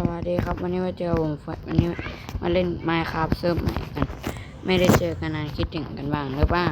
สวัสดีครับ วันนี้มาเจอผมวันนี้มาเล่น Minecraft เซิร์ฟใหม่กัน ไม่ได้เจอกันนานคิดถึงกันบ้างหรือเปล่า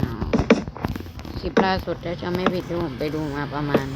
คลิปล่าสุดถ้าจะไม่ผิดที่ผมไปดูมาประมาณ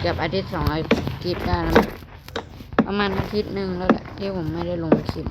เกือบอาทิตย์สองอาทิตย์ได้แล้วประมาณอาทิตย์หนึ่งแล้วแหละที่ผมไม่ได้ลงคลิป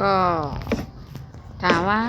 ก็ถามว่า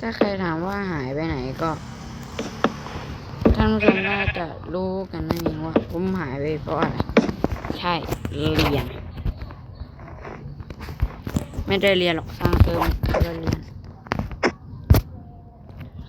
ถ้าใครถามว่าหายไปไหนก็ท่านผู้ชมน่าจะรู้กันนั่นเองว่าผมหายไปเพราะอะไรใช่ เรียน ไม่ได้เรียนหรอกสร้างเซิร์ฟไม่ได้เรียน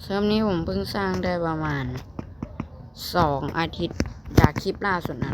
เซิร์ฟนี้ผมเพิ่งสร้างได้ประมาณสองอาทิตย์จากคลิปล่าสุดนะ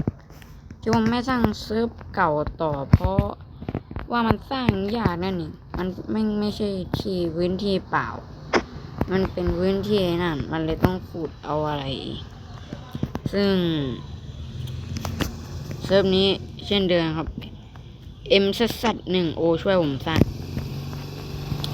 ที่ผมไม่สร้างเซิร์ฟเก่าต่อเพราะว่ามันสร้างยากนั่นเองมันไม่ไม่ใช่ที่พื้นที่เปล่า มันเป็นพื้นที่นั่น มันเลยต้องขุดเอาอะไร ซึ่งเซิร์ฟนี้ เช่นเดิมครับ M ซดหนึ่งโอช่วยผมสร้าง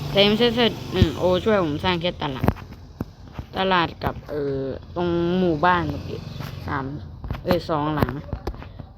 แต่ M ซดหนึ่งโอช่วยผมสร้างแค่ตลาด ตลาดกับเออตรงหมู่บ้านเมื่อสามเออสองหลัง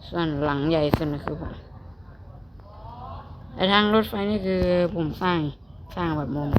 ส่วนหลังใหญ่สุดนะคือผมแต่ทางรถไฟนี่คือผมสร้างสร้างแบบมุม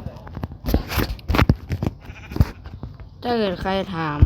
ถ้าเกิดใครถาม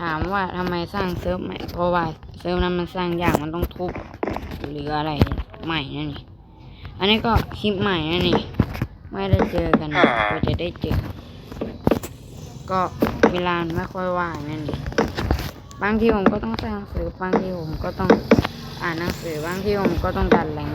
ถามว่าทำไมสร้างเซิร์ฟใหม่เพราะว่าเซิร์ฟนั้นมันสร้างยากมันต้องทุบ หรืออะไรใหม่นั่นนี่อันนี้ก็คลิปใหม่นั่นนี่ไม่ได้เจอกันก็จะได้เจอ ก็เวลาไม่ค่อยว่างนั่นนี่บางทีผมก็ต้องสร้างหนังสือบางทีผมก็ต้องอ่านหนังสือบางทีผมก็ต้องดันแรง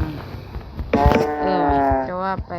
เออจะว่าไป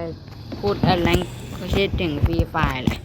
พูดอะไรก็คิดถึงฟรีไฟล์เลย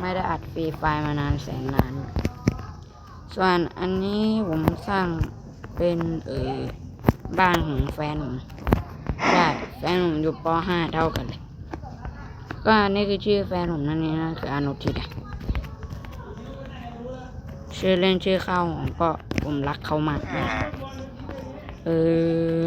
ไม่ได้อัดฟรีไฟล์มานานแสนนาน ส่วนอันนี้ผมสร้างเป็นเออ บ้านของแฟนผมใช่แฟนผมอยู่ป .5 เท่ากันเลยก็อันนี้คือชื่อแฟนผมนั่นเองนะคืออนุทิตอะชื่อเล่นชื่อเข้าของก็ผมรักเขามากเลยเออ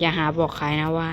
อย่าหาบอกใครนะว่า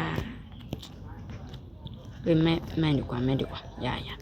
เฮ้ยไม่ไม่ดีกว่าไม่ดีกว่าอย่าอย่า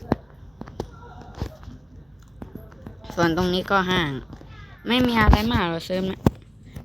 ส่วนตรงนี้ก็ห่าง ไม่มีอะไรมากหรอกเซิร์ฟนะ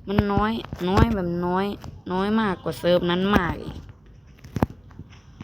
มันน้อย น้อยแบบน้อย น้อยมากกว่าเซิร์ฟนั้นมากอีก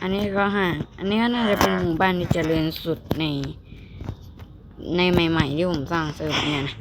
อันนี้ก็ห่าง อันนี้ก็น่าจะเป็นหมู่บ้านที่เจริญสุดใน ในใหม่ ๆ ที่ผมสร้างเซิร์ฟเนี่ยนะ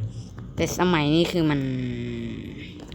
แต่สมัยนี้คือมัน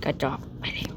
กระจอกไปแล้ว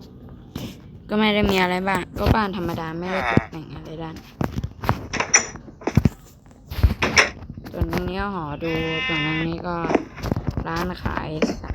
ก็ไม่ได้มีอะไรบ้าง ก็บ้านธรรมดาไม่ได้ตกแต่งอะไรด้านส่วนตรงนี้ก็หอดูส่วนตรงนี้ก็ร้านขายสั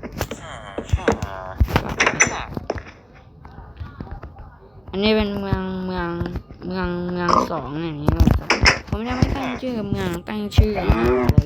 อันนี้เป็นเมืองเมืองเมืองเมืองสองอย่างนี้ครับผมยังไม่ตั้งชื่อเมืองตั้งชื่ออะไร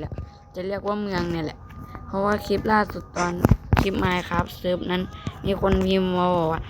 แหล้วจะเรียกว่าเมืองเนี่ยแหละ เพราะว่าคลิปล่าสุดตอนคลิปไมค์ครับเซิร์ฟนั้น มีคนพิมพ์มาบอกว่า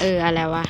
เอออะไรวะ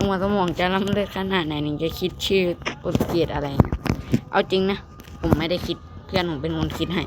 หัวสมองจะล้ำเลิศขนาดไหนถึงจะคิดชื่อโปรตุเกสอะไรเนี่ยเอาจริงนะ ผมไม่ได้คิดเพื่อนผมเป็นคนคิดให้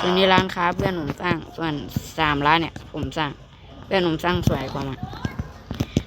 ส่วนนี้ร้านค้าเพื่อนผมสร้าง ส่วนสามร้านเนี่ย ผมสร้าง เพื่อนผมสร้างสวยกว่ามัน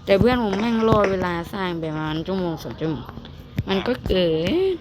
แต่เพื่อนผมแม่งรอเวลาสร้างไปประมาณชั่วโมงสองชั่วโมงมันก็เกิด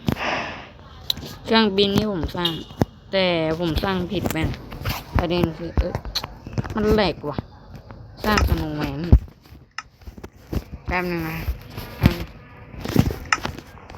เครื่องบินนี่ผมสร้าง แต่ผมสร้างผิดไปนะประเด็นคือเออมันแหลกว่ะ สร้างสนว์แมนแป๊บนึงนะแป๊บนึง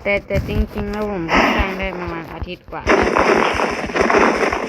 แต่แต่จริงๆแล้วผมก็สร้างได้ประมาณอาทิตย์กว่า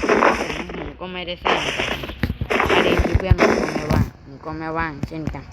แต่ผมก็ไม่ได้สร้างประเด็นคือเพื่อนผมก็ไม่ว่างผมก็ไม่ว่างเช่นกัน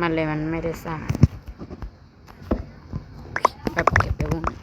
มันเลยมันไม่ได้สร้างแบบเก็บไปพวกนี้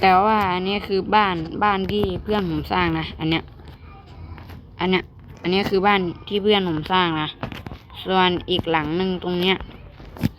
แต่ว่าอันนี้คือบ้านบ้านที่เพื่อนผมสร้างนะ อันเนี้ย อันเนี้ย อันนี้คือบ้านที่เพื่อนผมสร้างนะ ส่วนอีกหลังหนึ่งตรงเนี้ย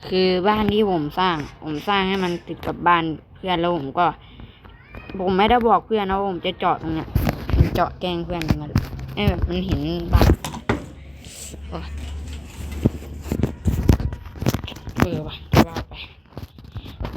คือบ้านที่ผมสร้าง ผมสร้างให้มันติดกับบ้านเพื่อนแล้วผมก็ ผมไม่ได้บอกเพื่อนนะว่าผมจะเจาะตรงเนี้ยเจาะแกงเพื่อนอย่างเงี้ยให้แบบมันเห็นบ้านโอ้เบื่อว่ะว่าไป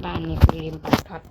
บ้านนี้คือริมปากทอด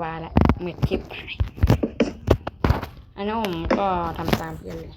ว่าละเม็ดคลิปหายอันนั้นผมก็ทำตามเพื่อนเลย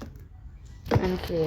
นั่นคือ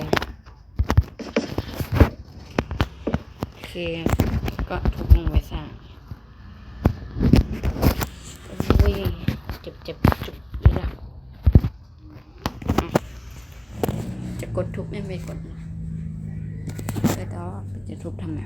คือก็ทุบลงไปสร้างจ็บเจ็บจุกเลยละอะจะกดทุบไม่ไม่กดนะแต่ว่าจะทุบทำไม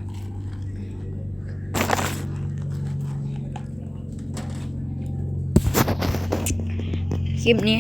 คลิปนี้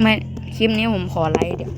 ไม่คลิปนี้ผมขอไลค์เดี๋ยว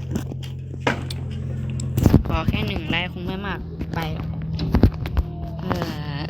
ขอแค่หนึ่งไลค์คงไม่มาก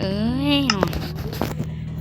เอ้ยหน่อน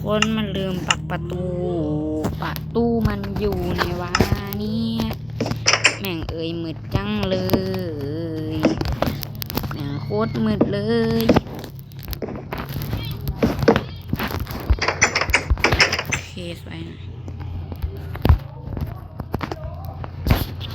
คนมันลืมปักประตู ประตูมันอยู่ในวาเนี่ยแม่งเอ้ยมืดจังเลยแม่งโคตรมืดเลยเคสวยนะ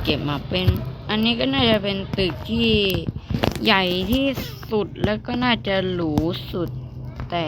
เก็บมาเป็น อันนี้ก็น่าจะเป็นตึกที่ใหญ่ที่สุดแล้วก็น่าจะหรูสุด แต่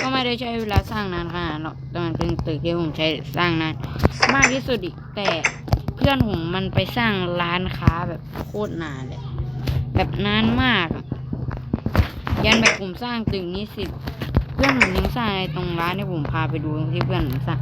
ก็ไม่ได้ใช้เวลาสร้างนานขนาดนั้นหรอกแต่มันเป็นตึกที่ผมใช้สร้างนานมากที่สุดอีกแต่เพื่อนผมมันไปสร้างร้านค้าแบบโคตรนานเลยแบบนานมาก ยันแบบผมสร้างตึกนี้สิเพื่อนผมยังสร้างไอ้ตรงร้านที่ผมพาไปดูที่เพื่อนผมสร้าง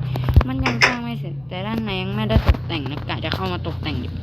มันยังสร้างไม่เสร็จแต่ด้านในยังไม่ได้ตกแต่งนะกะจะเข้ามาตกแต่งอยู่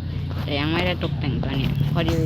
แต่ยังไม่ได้ตกแต่งตอนเนี้ยพอดี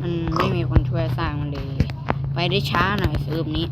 มันไม่มีคนช่วยสร้างมันเลย ไปได้ช้าหน่อยเซิร์ฟนี้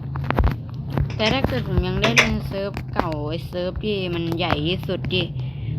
แต่ถ้าเกิดผมยังได้เล่นเซิร์ฟเก่าไอ้เซิร์ฟที่มันใหญ่ที่สุดที่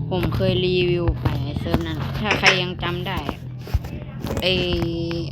ผมเคยรีวิวไปไอ้เซิร์ฟนั้น ถ้าใครยังจำได้อะไอ้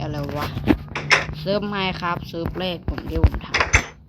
อะไรวะเซิร์ฟไมค์ครับเซิร์ฟแรกผมที่ผมท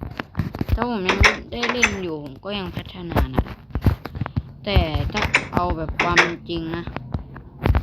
ำถ้าผมยังได้เล่นอยู่ผมก็ยังพัฒนานะ แต่ถ้าเอาแบบความจริงนะ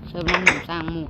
เซิร์ฟนั้นผมสร้างหมุก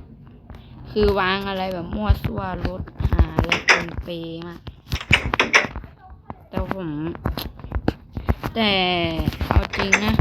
คือวางอะไรแบบมั่วซั่วรถหาอะไรเป็นเปมากแต่ผม แต่เอาจริงนะ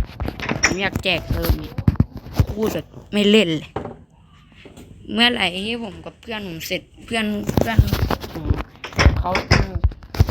ผมอยากแจกเซิร์มีพูดแบบไม่เล่นเลย เมื่อไหร่ที่ผมกับเพื่อนผมเสร็จเพื่อนเพื่อนผมเขาตั้ง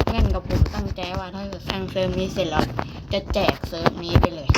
เพื่อนกับผมตั้งใจว่าถ้าเกิดสร้างเซิร์ฟนี้เสร็จแล้วจะแจกเซิร์ฟนี้ไปเลย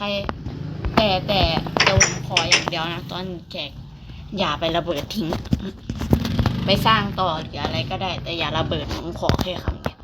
คร แต่แต่แต่ผมขออย่างเดียวนะ ตอนแจก อย่าไประเบิดทิ้ง ไปสร้างต่อหรืออะไรก็ได้ แต่อย่าระเบิดผมขอแค่คำเดียว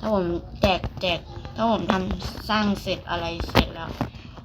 ถ้าผมแจกแจก ถ้าผมทำสร้างเสร็จอะไรเสร็จแล้ว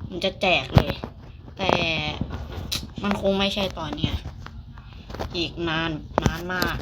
ผมจะแจกเลย แต่มันคงไม่ใช่ตอนเนี้ยอีกนานนานมาก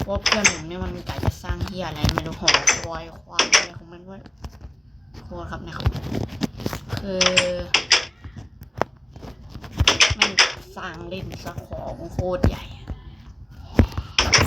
เพราะเพื่อนผมเนี่ยมันกะจะสร้างเฮียอะไรไม่รู้หอคอยควายอะไรของมันว่า โคตรครับนะครับ คือมันสร้างเล่นสักของโคตรใหญ่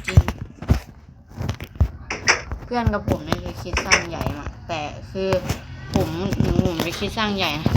จริงเพื่อนกับผมเนี่ยคือคิดสร้างใหญ่มากแต่คือผมหนูผมไปคิดสร้างใหญ่นะ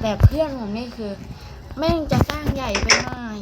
แต่เพื่อนผมนี่คือ แม่งจะสร้างใหญ่ไปหน่ย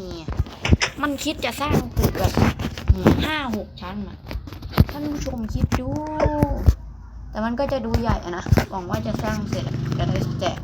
มันคิดจะสร้างตึกแบบห้าหกชั้นอะท่านผู้ชมคิดดู แต่มันก็จะดูใหญ่อะนะ หวังว่าจะสร้างเสร็จจะได้แจก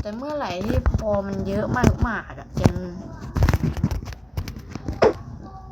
แต่เมื่อไหร่ที่พอมันเยอะมากมากอะจน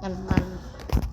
จนมัน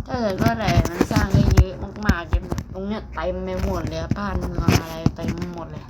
ถ้าเกิดเมื่อไหร่มันสร้างได้เยอะมากๆจนตรงเนี้ยเต็มไปหมดเลยบ้านเมืองอะไรเต็มหมดเลย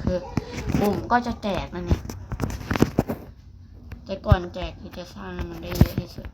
คือผมก็จะแจกนั่นเนี่ยแต่ก่อนแจกคือจะสร้างมันได้เยอะที่สุด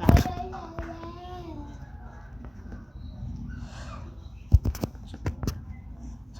อะ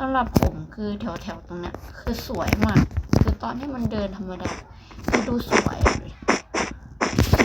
สำหรับผมคือแถวแถวๆตรงเนี้ยคือสวยมาก คือตอนที่มันเดินธรรมดาคือดูสวยเลย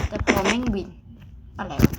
แต่พอแม่งบิน อะไรวะ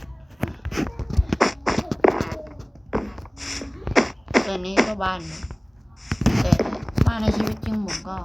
ตัวนี้ก็บ้าน แต่บ้านในชีวิตจริงผมก็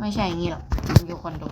ไม่ใช่อย่างนี้หรอกผมอยู่คอนโด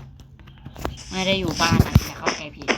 ไม่ได้อยู่บ้านนะอย่าเข้าใจผิด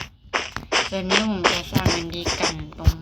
เดือนนี้ผมจะสร้างเป็นดีกันตรง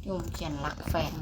ที่ผมเขียนรักแฟน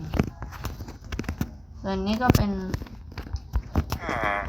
ส่วนนี้ก็เป็น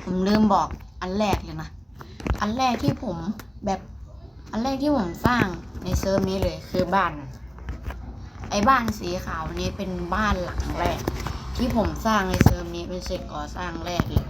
ผมลืมบอกอันแรกเลยนะ อันแรกที่ผมแบบอันแรกที่ผมสร้างในเซิร์ฟนี้เลยคือบ้าน ไอ้บ้านสีขาวนี้เป็นบ้านหลังแรก ที่ผมสร้างในเซิร์ฟนี้เป็นสิ่งก่อสร้างแรกเลย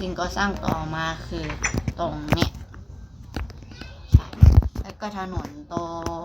สิ่งก่อสร้างต่อมาคือตรงเนี้ยใช่แล้วก็ถนนตร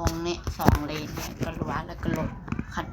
งเนี้ยสองเลนเนี่ยก็รั้วแล้วก็รถคัน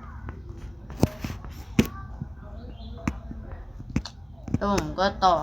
แล้วผมก็ต่อ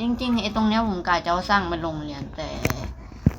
จริงๆไอ้ตรงเนี้ยผมกะจะเอาสร้างเป็นโรงเรียนแต่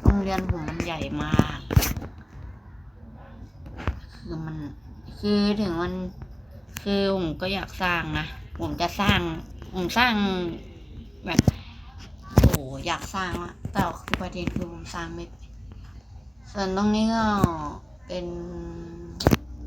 โรงเรียนผมมันใหญ่มาก คือมันคือถึงมันคือผมก็อยากสร้างนะ ผมจะสร้าง ผมสร้างแบบโอ้อยากสร้างอะแต่คือประเด็นคือผมสร้างไม่เป็นส่วนตรงนี้ก็เป็น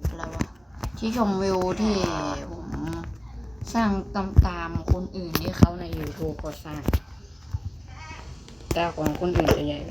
อะไรวะที่ชมวิวที่ผม สร้างตามตามๆคนอื่นที่เขาใน YouTube เขาสร้างแต่ของคนอื่นจะใหญ่ไป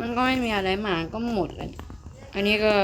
มันก็ไม่มีอะไรหมาก็หมดแล้วเนี่ยอันนี้ก็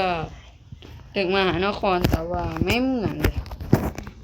ตึกมหานครแต่ว่าไม่เหมือนเลย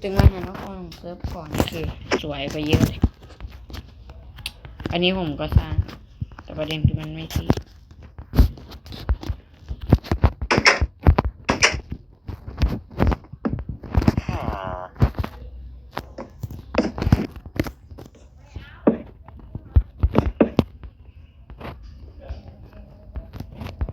ตึกมหานครเซิร์ฟก่อนคือสวยไปเยอะเลยอันนี้ผมก็สร้าง แต่ประเด็นคือมันไม่ที่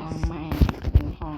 ห้องไม้เป็นห้อง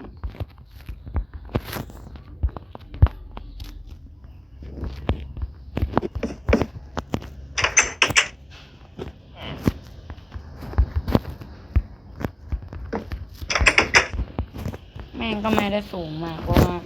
แม่ งก็ไม่ได้สูงมากเพราะว่า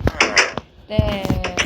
แต่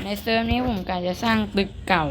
ในเซิร์ฟนี้ผมกะจะสร้างตึกเก่า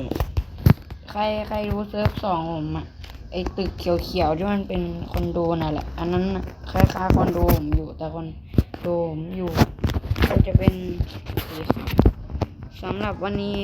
ใครใครรู้เซิร์ฟสองผมอะไอตึกเขียวๆที่มันเป็นคอนโดน่ะแหละ อันนั้นคล้ายๆคอนโดผมอยู่ แต่คอนโดผมอยู่ก็จะเป็นสีขาวสำหรับวันนี้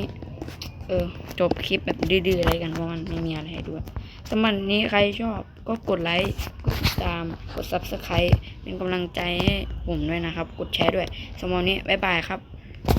เออ จบคลิปแบบดื้อๆอะไรกันเพราะมันไม่มีอะไรให้ด้วยสำหรับนนี้ใครชอบก็กดไลค์ กดติดตาม กด subscribe เป็นกำลังใจให้ผมด้วยนะครับ กดแชร์ด้วยสำหรับวันนี้บ๊ายบายครับ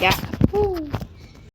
ยะฮู้